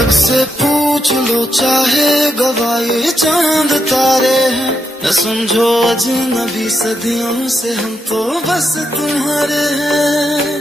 सबसे पूछ लो चाहे गवाए चाँद तारे हैं। न समझो अजनबी सदियों से हम तो बस तुम्हारे हैं।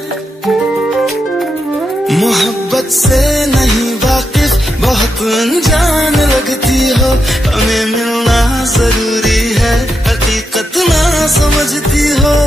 मोहब्बत से नहीं वाकिफ, बहुत अनजान लगती हो। हमें मिलना ज़रूरी है, हकीकत ना समझती हो।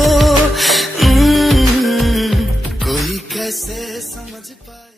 हम्म, कोई कैसे समझ पाए?